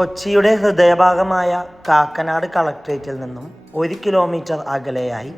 കൊച്ചിയുടെ ഹൃദയഭാഗമായ കാക്കനാട് കളക്ട്രേറ്റിൽ നിന്നും ഒരു കിലോമീറ്റർ അകലെയായി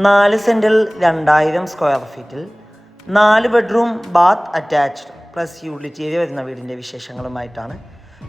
നാല് സെന്റിൽ രണ്ടായിരം സ്ക്വയർ ഫീറ്റിൽ നാല് bedroom bath attached plus utility area വരുന്ന വീടിന്റെ വിശേഷങ്ങളുമായിട്ടാണ്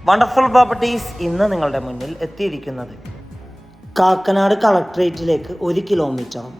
വണ്ടർഫുൾ പ്രോപ്പർട്ടീസ് ഇന്ന് നിങ്ങളുടെ മുന്നിൽ എത്തിയിരിക്കുന്നത്. കാക്കനാട് കളക്ട്രേറ്റിലേക്ക് ഒരു കിലോമീറ്ററും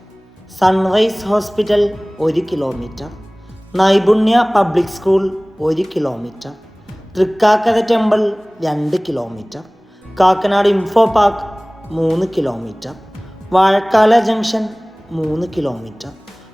സൺറൈസ് ഹോസ്പിറ്റൽ ഒരു കിലോമീറ്റർ നൈപുണ്യ പബ്ലിക് സ്കൂൾ ഒരു കിലോമീറ്റർ തൃക്കാക്കര ടെമ്പിൾ രണ്ട് കിലോമീറ്റർ. കാക്കനാട് ഇൻഫോ പാർക്ക് മൂന്ന് കിലോമീറ്റർ. വാഴക്കാല ജംഗ്ഷൻ മൂന്ന് കിലോമീറ്റർ.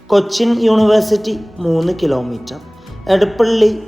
കൊച്ചിൻ യൂണിവേഴ്സിറ്റി മൂന്ന് കിലോമീറ്റർ. എടപ്പള്ളി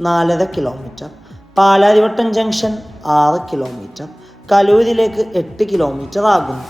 നാലര കിലോമീറ്റർ. പാലാരിവട്ടം ജംഗ്ഷൻ ആറ് കിലോമീറ്റർ. കലൂരിലേക്ക് എട്ട് കിലോമീറ്റർ ആകുന്നു.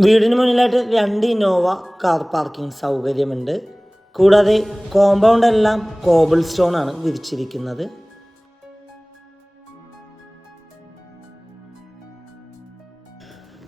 വീടിന് മുന്നിലായിട്ട് രണ്ട് ഇന്നോവ കാർ പാർക്കിംഗ് സൗകര്യമുണ്ട്. കൂടാതെ കോമ്പൗണ്ട് എല്ലാം കോബിൾ സ്റ്റോൺ ആണ് വിരിച്ചിരിക്കുന്നത്.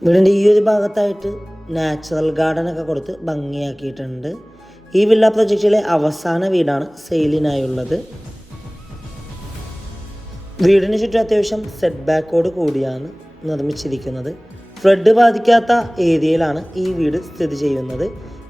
വീടിന്റെ ഈ ഒരു ഭാഗത്തായിട്ട് നാച്ചുറൽ ഗാർഡൻ ഒക്കെ കൊടുത്ത് ഭംഗിയാക്കിയിട്ടുണ്ട്. ഈ വില്ല പ്രൊജക്റ്റിലെ അവസാന വീടാണ് സെയിലിനായുള്ളത്. വീടിന് ചുറ്റും അത്യാവശ്യം സെറ്റ് ബാക്കോട് കൂടിയാണ് നിർമ്മിച്ചിരിക്കുന്നത്. ഫ്ലഡ് ബാധിക്കാത്ത ഏരിയയിലാണ് ഈ വീട് സ്ഥിതി ചെയ്യുന്നത്.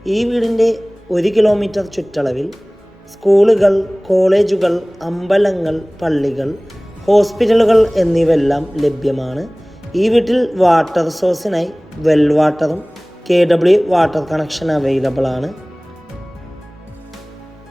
ഈ വീടിന്റെ ഒരു കിലോമീറ്റർ ചുറ്റളവിൽ സ്കൂളുകൾ കോളേജുകൾ അമ്പലങ്ങൾ പള്ളികൾ ഹോസ്പിറ്റലുകൾ എന്നിവയെല്ലാം ലഭ്യമാണ്. ഈ വീട്ടിൽ വാട്ടർ സോഴ്സിനായി വെൽ വാട്ടറും K W water connection available ആണ്.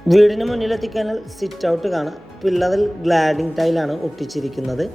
വീടിന് മുന്നിലെത്തിക്കാനാൽ സിറ്റ് ഔട്ട് കാണാം. പില്ലറിൽ ഗ്ലാഡിംഗ് ടൈലാണ് ഒട്ടിച്ചിരിക്കുന്നത്.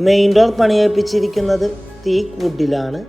മെയിൻ ഡോർ പണിയേൽപ്പിച്ചിരിക്കുന്നത് തീക്ക് വുഡിലാണ്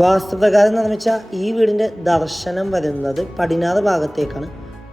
വാസ്തുപ്രകാരം നിർമ്മിച്ച ഈ വീടിന്റെ ദർശനം വരുന്നത് പടിഞ്ഞാറ് ഭാഗത്തേക്കാണ്.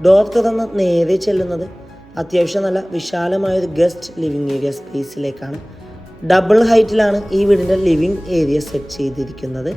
ഡോർ തുറന്ന് നേരെ ചെല്ലുന്നത് അത്യാവശ്യം നല്ല വിശാലമായ ഒരു ഗസ്റ്റ് ലിവിങ് ഏരിയ സ്പേസിലേക്കാണ് ഡബിൾ ഹൈറ്റിലാണ് ഈ വീടിന്റെ ലിവിങ് ഏരിയ സെറ്റ് ചെയ്തിരിക്കുന്നത്.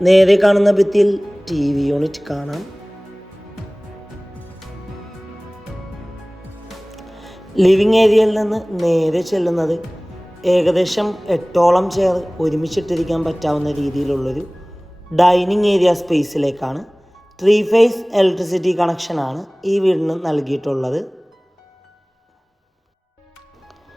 നേരെ കാണുന്ന ഭിത്തിയിൽ ടി വി യൂണിറ്റ് കാണാം. ലിവിങ് ഏരിയയിൽ നിന്ന് നേരെ ചെല്ലുന്നത് ഏകദേശം എട്ടോളം ചെയർ ഒരുമിച്ചിട്ടിരിക്കാൻ പറ്റാവുന്ന രീതിയിലുള്ളൊരു ഡൈനിങ് ഏരിയ സ്പേസിലേക്കാണ് ത്രീ ഫേസ് ഇലക്ട്രിസിറ്റി കണക്ഷനാണ് ഈ വീടിന് നൽകിയിട്ടുള്ളത്.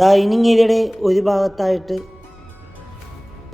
ഡൈനിങ് ഏരിയയുടെ ഒരു ഭാഗത്തായിട്ട്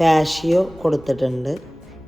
പാഷിയോ കൊടുത്തിട്ടുണ്ട്.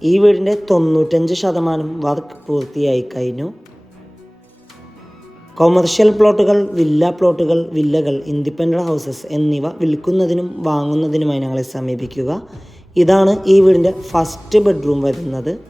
ഈ വീടിന്റെ തൊണ്ണൂറ്റഞ്ച് ശതമാനം വർക്ക് പൂർത്തിയായി കഴിഞ്ഞു. കൊമേർഷ്യൽ പ്ലോട്ടുകൾ വില്ല പ്ലോട്ടുകൾ വില്ലകൾ ഇൻഡിപെൻഡന്റ് ഹൗസസ് എന്നിവ വിൽക്കുന്നതിനും വാങ്ങുന്നതിനുമായി ഞങ്ങളെ സമീപിക്കുക. ഇതാണ് ഈ വീടിന്റെ ഫസ്റ്റ് ബെഡ്റൂം വരുന്നത്.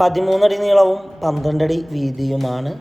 പതിമൂന്നടി നീളവും പന്ത്രണ്ടടി വീതിയുമാണ്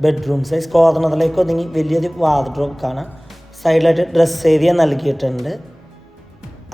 ബെഡ്റൂം സൈസ്. കോർണറിലേക്ക് ഒതുങ്ങി വലിയൊരു വാർഡ്രോബ് കാണാം. സൈഡിലായിട്ട് ഡ്രസ് ഏരിയ നൽകിയിട്ടുണ്ട്.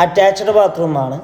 അറ്റാച്ച്ഡ് ബാത്റൂമാണ്.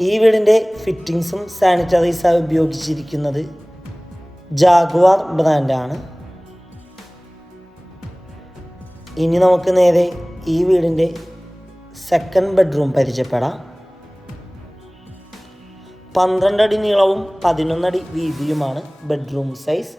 ഈ വീടിന്റെ ഫിറ്റിങ്സും സാനിറ്ററീസായി ഉപയോഗിച്ചിരിക്കുന്നത്. ജാഗ്വാർ ബ്രാൻഡാണ്. ഇനി നമുക്ക് നേരെ ഈ വീടിന്റെ സെക്കൻഡ് ബെഡ്റൂം പരിചയപ്പെടാം. പന്ത്രണ്ടടി നീളവും പതിനൊന്നടി വീതിയുമാണ് ബെഡ്റൂം സൈസ്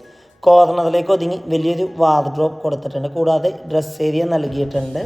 കോർണറിലേക്ക് ഒതുങ്ങി വലിയൊരു വാർഡ്രോബ് കൊടുത്തിട്ടുണ്ട്. കൂടാതെ ഡ്രസ് ഏരിയ നൽകിയിട്ടുണ്ട്.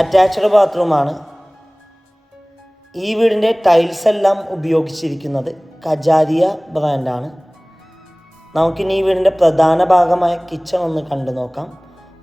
അറ്റാച്ച്ഡ് ബാത്റൂമാണ് ഈ വീടിന്റെ ടൈൽസ് എല്ലാം ഉപയോഗിച്ചിരിക്കുന്നത് കജാരിയ ബ്രാൻഡാണ് നമുക്കിനി ഈ വീടിന്റെ പ്രധാന ഭാഗമായ കിച്ചൺ ഒന്ന് കണ്ടു നോക്കാം.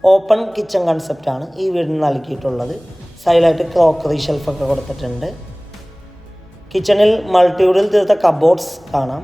ഓപ്പൺ കിച്ചൺ കൺസെപ്റ്റാണ് ഈ വീടിന് നൽകിയിട്ടുള്ളത്. സൈഡിലായിട്ട് ക്രോക്കറി ഷെൽഫൊക്കെ കൊടുത്തിട്ടുണ്ട്. കിച്ചണിൽ മൾട്ടിയൂഡിൽ തീർത്ത കബോർഡ്സ് കാണാം.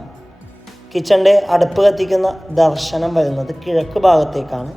കിച്ചണിന്റെ അടുപ്പ് കത്തിക്കുന്ന ദർശനം വരുന്നത് കിഴക്ക് ഭാഗത്തേക്കാണ്.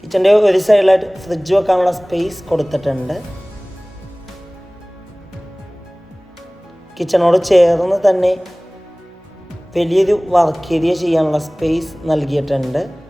കിച്ചന്റെ ഒരു സൈഡിലായിട്ട് ഫ്രിഡ്ജ് വെക്കാനുള്ള സ്പേസ് കൊടുത്തിട്ടുണ്ട്. കിച്ചണോട് ചേർന്ന് തന്നെ വലിയൊരു വർക്ക് ഏരിയ ചെയ്യാനുള്ള സ്പേസ് നൽകിയിട്ടുണ്ട്.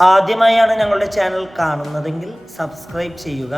ആദ്യമായാണ് ഞങ്ങളുടെ ചാനൽ കാണുന്നതെങ്കിൽ സബ്സ്ക്രൈബ് ചെയ്യുക.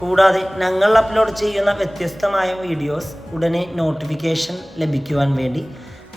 കൂടാതെ ഞങ്ങൾ അപ്ലോഡ് ചെയ്യുന്ന വ്യത്യസ്തമായ വീഡിയോസ് ഉടനെ നോട്ടിഫിക്കേഷൻ ലഭിക്കുവാൻ വേണ്ടി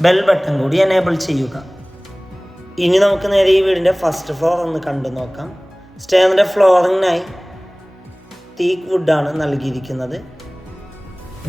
ബെൽ ബട്ടൺ കൂടി എനേബിൾ ചെയ്യുക. ഇനി നമുക്ക് നേരെ ഈ വീടിന്റെ ഫസ്റ്റ് ഫ്ലോർ ഒന്ന് കണ്ടു നോക്കാം. സ്റ്റേറിന്റെ ഫ്ലോറിങ്ങിനായി തീക്ക് വുഡാണ് നൽകിയിരിക്കുന്നത്.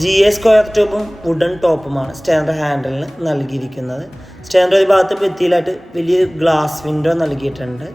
ജി എ സ്ക്വയർ ട്യൂബും വുഡൻ ടോപ്പുമാണ് സ്റ്റാൻഡ് ഹാൻഡിലിന് നൽകിയിരിക്കുന്നത്. സ്റ്റാൻഡ് ഒരു ഭാഗത്ത് ഭിത്തിയിലായിട്ട് വലിയ ഗ്ലാസ് വിൻഡോ നൽകിയിട്ടുണ്ട്.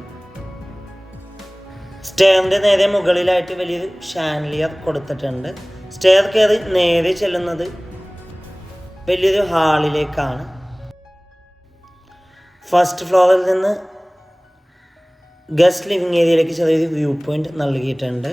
സ്റ്റെയറിന്റെ നേരെ മുകളിലായിട്ട് വലിയൊരു ഷാൻലിയർ കൊടുത്തിട്ടുണ്ട്. സ്റ്റെയർ കയറി നേരെ ചെല്ലുന്നത് വലിയൊരു ഹാളിലേക്കാണ്. ഫസ്റ്റ് ഫ്ലോറിൽ നിന്ന് ഗസ്റ്റ് ലിവിങ് ഏരിയയിലേക്ക് ചെറിയൊരു വ്യൂ പോയിന്റ് നൽകിയിട്ടുണ്ട്.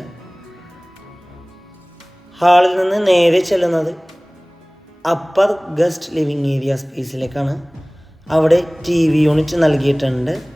ഹാളിൽ നിന്ന് നേരെ ചെല്ലുന്നത് അപ്പർ ഗസ്റ്റ് ലിവിങ് ഏരിയ സ്പേസിലേക്കാണ്. അവിടെ ടി വി യൂണിറ്റ് നൽകിയിട്ടുണ്ട്.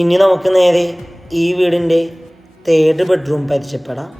ഇനി നമുക്ക് നേരെ ഈ വീടിന്റെ തേർഡ് ബെഡ്റൂം പരിചയപ്പെടാം.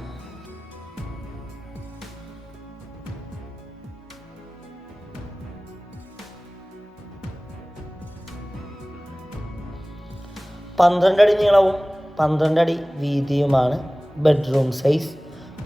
പന്ത്രണ്ട് അടി നീളവും പന്ത്രണ്ട് അടി വീതിയുമാണ് ബെഡ്റൂം സൈസ്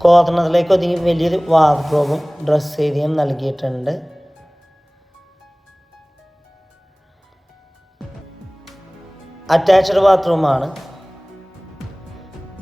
കോർണറിലേക്ക് ഒതുങ്ങി വലിയൊരു വാർഡ്രോബും ഡ്രസ് ഏരിയയും നൽകിയിട്ടുണ്ട്. അറ്റാച്ച്ഡ് ബാത്റൂമാണ്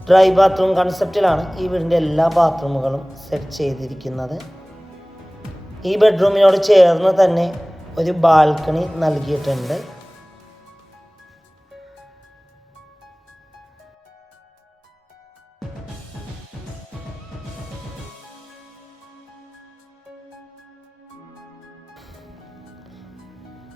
ഡ്രൈ ബാത്റൂം കൺസെപ്റ്റിലാണ് ഈ വീടിന്റെ എല്ലാ ബാത്റൂമുകളും സെറ്റ് ചെയ്തിരിക്കുന്നത്. ഈ ബെഡ്റൂമിനോട് ചേർന്ന് തന്നെ ഒരു ബാൽക്കണി നൽകിയിട്ടുണ്ട്.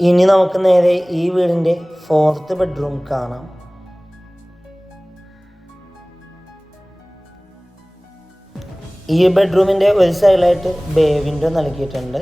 ഇനി നമുക്ക് നേരെ ഈ വീടിന്റെ ഫോർത്ത് ബെഡ്റൂം കാണാം. ഈ ബെഡ്റൂമിന്റെ ഒരു സൈഡിലായിട്ട് ബേ വിൻഡോ നൽകിയിട്ടുണ്ട്.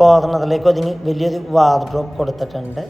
കോർണറിലേക്ക് ഒതുങ്ങി വലിയൊരു വാർഡ്രോബ് കൊടുത്തിട്ടുണ്ട്.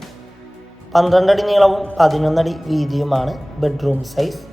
പന്ത്രണ്ട് അടി നീളവും പതിനൊന്നടി വീതിയുമാണ് ബെഡ്റൂം സൈസ്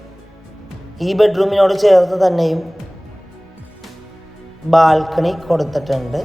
ഈ ബെഡ്റൂമിനോട് ചേർത്ത് തന്നെയും ബാൽക്കണി കൊടുത്തിട്ടുണ്ട്.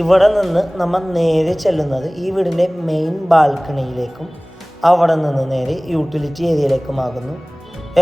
ഇവിടെ നിന്ന് നമ്മൾ നേരെ ചെല്ലുന്നത് ഈ വീടിന്റെ മെയിൻ ബാൽക്കണിയിലേക്കും അവിടെ നിന്ന് നേരെ യൂട്ടിലിറ്റി ഏരിയയിലേക്കുമാകുന്നു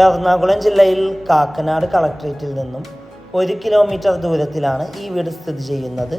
എറണാകുളം ജില്ലയിൽ കാക്കനാട് കളക്ട്രേറ്റിൽ നിന്നും ഒരു കിലോമീറ്റർ ദൂരത്തിലാണ് ഈ വീട് സ്ഥിതി ചെയ്യുന്നത്.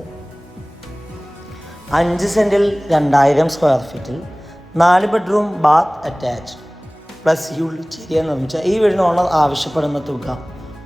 അഞ്ച് സെന്റിൽ രണ്ടായിരം സ്ക്വയർ ഫീറ്റിൽ നാല് bedroom bath attach plus utility area നിർമ്മിച്ച ഈ വീടിന് ഓണർ ആവശ്യപ്പെടുന്ന തുക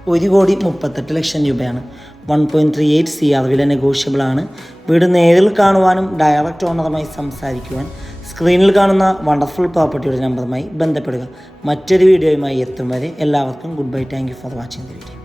ഒരു കോടി മുപ്പത്തെട്ട് ലക്ഷം രൂപയാണ്. One point three eight C R വില നെഗോഷ്യബിൾ ആണ്. വീട് നേരിൽ കാണുവാനും ഡയറക്റ്റ് ഓണറുമായി സംസാരിക്കുവാൻ സ്ക്രീനിൽ കാണുന്ന വണ്ടർഫുൾ പ്രോപ്പർട്ടിയുടെ നമ്പറുമായി ബന്ധപ്പെടുക. മറ്റൊരു വീഡിയോയുമായി എത്തും വരെ എല്ലാവർക്കും good bye thank you for watching the video